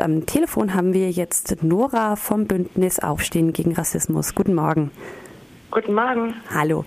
am Telefon haben wir jetzt Nora vom Bündnis Aufstehen gegen Rassismus. Guten Morgen. Guten Morgen. Hallo.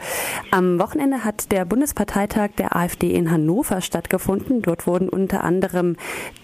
Am Wochenende hat der Bundesparteitag der AfD in Hannover stattgefunden. Dort wurden unter anderem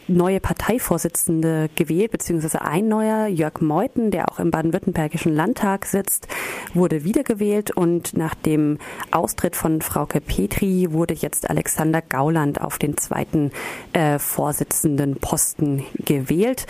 neue Parteivorsitzende gewählt, beziehungsweise ein neuer, Jörg Meuthen, der auch im baden-württembergischen Landtag sitzt, wurde wiedergewählt und nach dem Austritt von Frauke Petri wurde jetzt Alexander Gauland auf den zweiten äh, Vorsitzendenposten gewählt.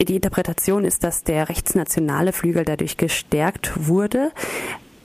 Die Interpretation ist, dass der rechtsnationale Flügel dadurch gestärkt wurde.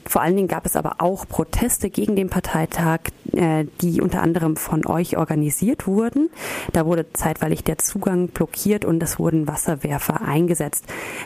Vor allen Dingen gab es aber auch Proteste gegen den Parteitag, äh, die unter anderem von euch organisiert wurden. Da wurde zeitweilig der Zugang blockiert und es wurden Wasserwerfer eingesetzt.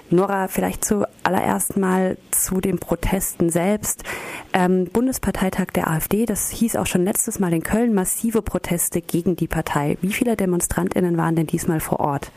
Nora, vielleicht zuallererst mal zu den Protesten selbst. Ähm, Bundesparteitag der AfD, das hieß auch schon letztes Mal in Köln, massive Proteste gegen die Partei. Wie viele Demonstrantinnen waren denn diesmal vor Ort?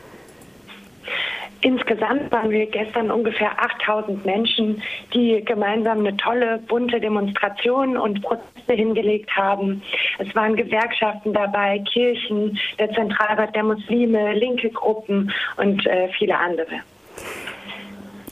Insgesamt waren wir gestern ungefähr 8000 Menschen, die gemeinsam eine tolle, bunte Demonstration und Proteste hingelegt haben. Es waren Gewerkschaften dabei, Kirchen, der Zentralrat der Muslime, linke Gruppen und äh, viele andere.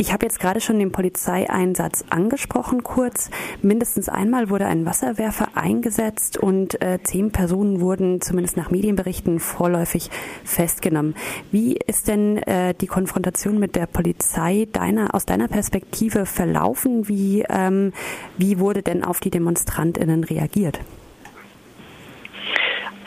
Ich habe jetzt gerade schon den Polizeieinsatz angesprochen kurz. Mindestens einmal wurde ein Wasserwerfer eingesetzt und äh, zehn Personen wurden zumindest nach Medienberichten vorläufig festgenommen. Wie ist denn äh, die Konfrontation mit der Polizei deiner, aus deiner Perspektive verlaufen? Wie, ähm, wie wurde denn auf die DemonstrantInnen reagiert?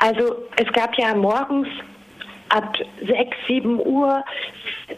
Also es gab ja morgens ab 6, 7 Uhr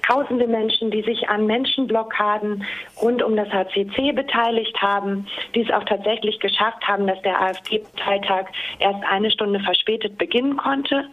tausende Menschen, die sich an Menschenblockaden rund um das HCC beteiligt haben, die es auch tatsächlich geschafft haben, dass der AfD-Parteitag erst eine Stunde verspätet beginnen konnte.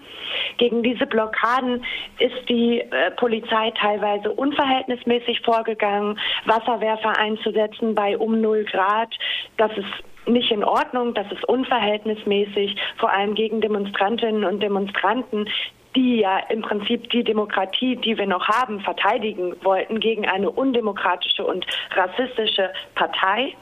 Gegen diese Blockaden ist die äh, Polizei teilweise unverhältnismäßig vorgegangen, Wasserwerfer einzusetzen bei um 0 Grad. Das ist nicht in Ordnung, das ist unverhältnismäßig, vor allem gegen Demonstrantinnen und Demonstranten, die ja im Prinzip die Demokratie, die wir noch haben, verteidigen wollten gegen eine undemokratische und rassistische Partei.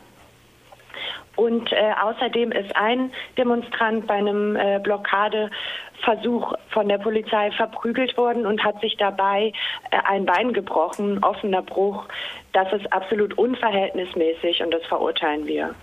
Und äh, außerdem ist ein Demonstrant bei einem äh, Blockadeversuch von der Polizei verprügelt worden und hat sich dabei äh, ein Bein gebrochen, offener Bruch. Das ist absolut unverhältnismäßig und das verurteilen wir.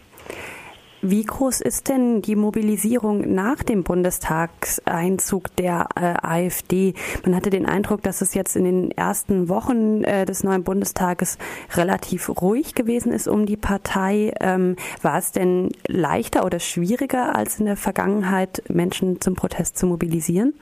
Wie groß ist denn die Mobilisierung nach dem Bundestagseinzug der äh, AfD? Man hatte den Eindruck, dass es jetzt in den ersten Wochen äh, des neuen Bundestages relativ ruhig gewesen ist um die Partei. Ähm, war es denn leichter oder schwieriger als in der Vergangenheit, Menschen zum Protest zu mobilisieren?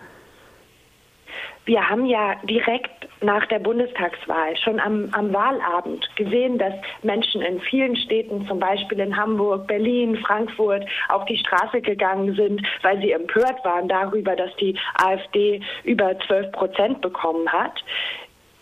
Wir haben ja direkt nach der Bundestagswahl schon am, am, Wahlabend gesehen, dass Menschen in vielen Städten, zum Beispiel in Hamburg, Berlin, Frankfurt, auf die Straße gegangen sind, weil sie empört waren darüber, dass die AfD über 12 Prozent bekommen hat.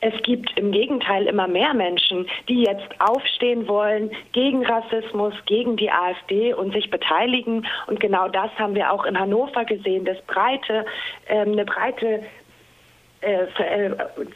Es gibt im Gegenteil immer mehr Menschen, die jetzt aufstehen wollen gegen Rassismus, gegen die AfD und sich beteiligen. Und genau das haben wir auch in Hannover gesehen, dass breite, ähm, eine breite äh, äh,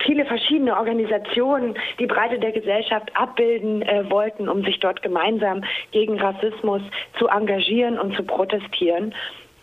viele verschiedene Organisationen die Breite der Gesellschaft abbilden äh, wollten, um sich dort gemeinsam gegen Rassismus zu engagieren und zu protestieren.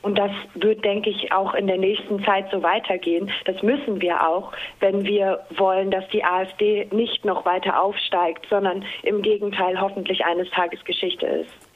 Und das wird, denke ich, auch in der nächsten Zeit so weitergehen. Das müssen wir auch, wenn wir wollen, dass die AfD nicht noch weiter aufsteigt, sondern im Gegenteil hoffentlich eines Tages Geschichte ist.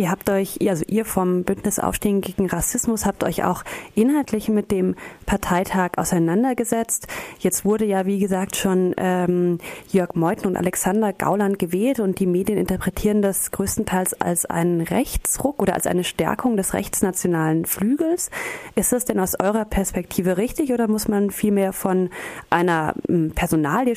Ihr habt euch, also ihr vom Bündnis Aufstehen gegen Rassismus habt euch auch inhaltlich mit dem Parteitag auseinandergesetzt. Jetzt wurde ja, wie gesagt, schon ähm, Jörg Meuthen und Alexander Gauland gewählt und die Medien interpretieren das größtenteils als einen Rechtsruck oder als eine Stärkung des rechtsnationalen Flügels. Ist das denn aus eurer Perspektive richtig oder muss man vielmehr von einer hm, Personalie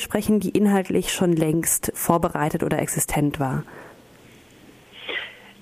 sprechen, die inhaltlich schon längst vorbereitet oder existent war?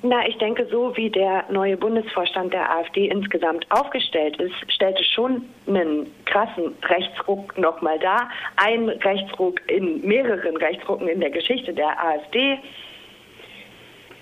Na, ich denke, so wie der neue Bundesvorstand der AfD insgesamt aufgestellt ist, stellte schon einen krassen Rechtsruck nochmal dar. Ein Rechtsruck in mehreren Rechtsrucken in der Geschichte der AfD.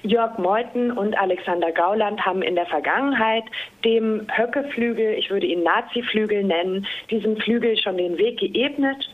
Jörg Meuthen und Alexander Gauland haben in der Vergangenheit dem Höcke-Flügel, ich würde ihn Nazi-Flügel nennen, diesem Flügel schon den Weg geebnet.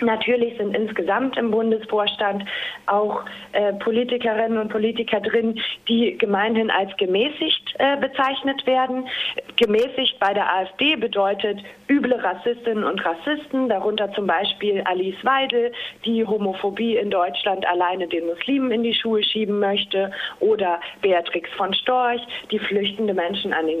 Natürlich sind insgesamt im Bundesvorstand auch äh, Politikerinnen und Politiker drin, die gemeinhin als gemäßigt äh, bezeichnet werden. Gemäßigt bei der AfD bedeutet üble Rassistinnen und Rassisten, darunter zum Beispiel Alice Weidel, die Homophobie in Deutschland alleine den Muslimen in die Schuhe schieben möchte, oder Beatrix von Storch, die flüchtende Menschen an den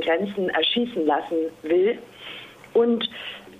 Grenzen erschießen lassen will. Und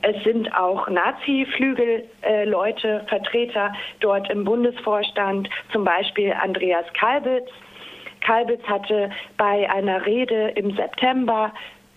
es sind auch Nazi-Flügelleute, äh, Vertreter dort im Bundesvorstand, zum Beispiel Andreas Kalbitz. Kalbitz hatte bei einer Rede im September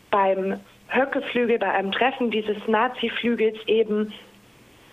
beim Höckeflügel, bei einem Treffen dieses Nazi-Flügels eben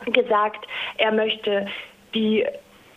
gesagt, er möchte die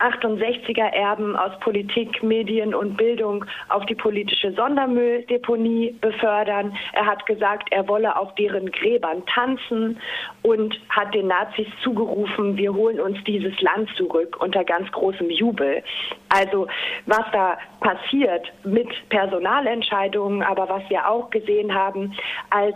68er Erben aus Politik, Medien und Bildung auf die politische Sondermülldeponie befördern. Er hat gesagt, er wolle auf deren Gräbern tanzen und hat den Nazis zugerufen, wir holen uns dieses Land zurück unter ganz großem Jubel. Also was da passiert mit Personalentscheidungen, aber was wir auch gesehen haben, als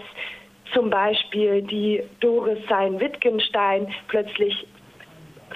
zum Beispiel die Doris Sein-Wittgenstein plötzlich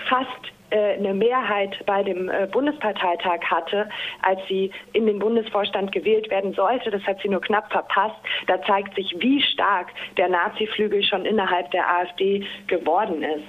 fast äh, eine Mehrheit bei dem äh, Bundesparteitag hatte, als sie in den Bundesvorstand gewählt werden sollte. Das hat sie nur knapp verpasst. Da zeigt sich, wie stark der Nazi-Flügel schon innerhalb der AfD geworden ist.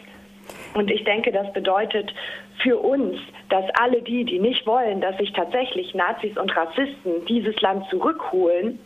Und ich denke, das bedeutet für uns, dass alle die, die nicht wollen, dass sich tatsächlich Nazis und Rassisten dieses Land zurückholen,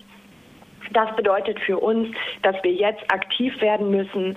das bedeutet für uns, dass wir jetzt aktiv werden müssen,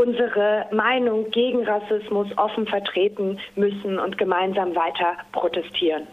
unsere Meinung gegen Rassismus offen vertreten müssen und gemeinsam weiter protestieren.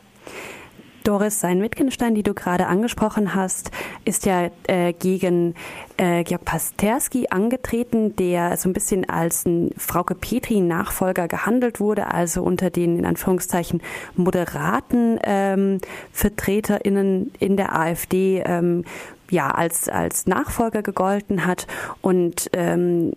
Doris Sein-Wittgenstein, die du gerade angesprochen hast, ist ja äh, gegen äh, Georg Pasterski angetreten, der so ein bisschen als ein Frauke Petri-Nachfolger gehandelt wurde, also unter den in Anführungszeichen moderaten ähm, VertreterInnen in der AfD ähm, ja als als Nachfolger gegolten hat und ähm,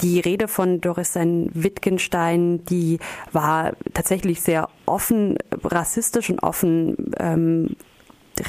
die Rede von Doris Wittgenstein, die war tatsächlich sehr offen rassistisch und offen ähm,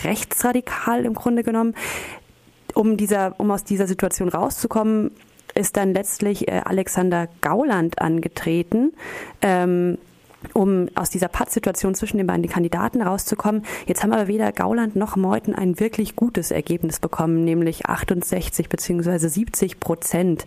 rechtsradikal im Grunde genommen. Um, dieser, um aus dieser Situation rauszukommen, ist dann letztlich äh, Alexander Gauland angetreten. Ähm, um aus dieser Pattsituation zwischen den beiden Kandidaten rauszukommen. Jetzt haben aber weder Gauland noch Meuthen ein wirklich gutes Ergebnis bekommen, nämlich 68 beziehungsweise 70 Prozent.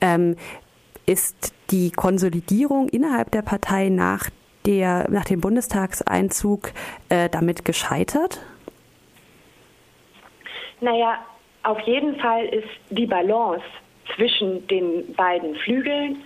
Ähm, ist die Konsolidierung innerhalb der Partei nach, der, nach dem Bundestagseinzug äh, damit gescheitert? Naja, auf jeden Fall ist die Balance zwischen den beiden Flügeln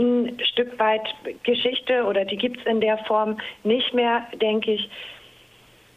ein Stück weit Geschichte oder die gibt es in der Form nicht mehr, denke ich,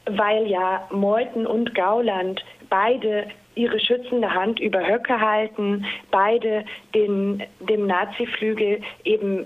weil ja Meuthen und Gauland beide ihre schützende Hand über Höcke halten, beide den, dem Nazi-Flügel eben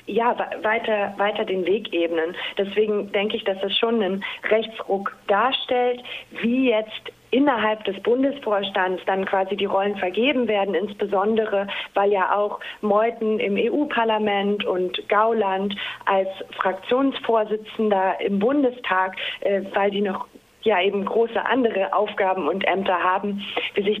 ja, weiter, weiter den Weg ebnen. Deswegen denke ich, dass das schon einen Rechtsruck darstellt, wie jetzt innerhalb des Bundesvorstands dann quasi die Rollen vergeben werden, insbesondere weil ja auch Meuthen im EU-Parlament und Gauland als Fraktionsvorsitzender im Bundestag, äh, weil die noch ja eben große andere Aufgaben und Ämter haben. Wie sich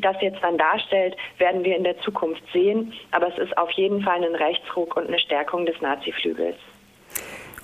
das jetzt dann darstellt, werden wir in der Zukunft sehen. Aber es ist auf jeden Fall ein Rechtsruck und eine Stärkung des Naziflügels.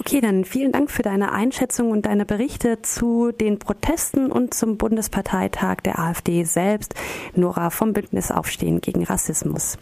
Okay, dann vielen Dank für deine Einschätzung und deine Berichte zu den Protesten und zum Bundesparteitag der AfD selbst. Nora vom Bündnis Aufstehen gegen Rassismus.